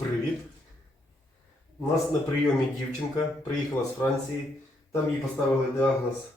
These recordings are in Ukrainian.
Привіт. У нас на прийомі дівчинка приїхала з Франції. Там їй поставили діагноз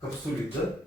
капсуліт, да?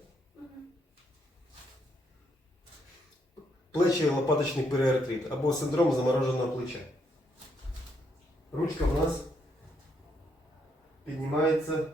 Плечі лопаточний періартрит або синдром замороженого плеча. Ручка в нас піднімається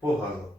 погано.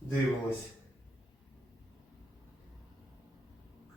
Дивимось.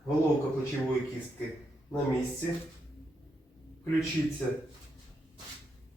Головка плечової кістки на місці. Ключиця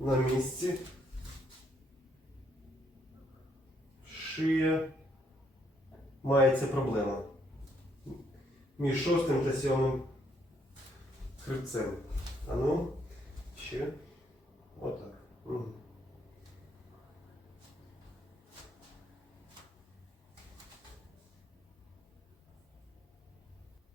на місці. Шия. Мається проблема. Між шостим та сьомим хребцем. А ну, ще. Отак. Мгм.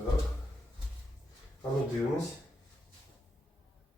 Так. А ну дивимось.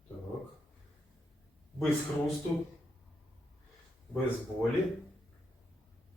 Так. Без хрусту, без болі.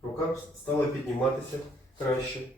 Рука стала підніматися краще.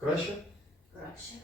Краще? Краще.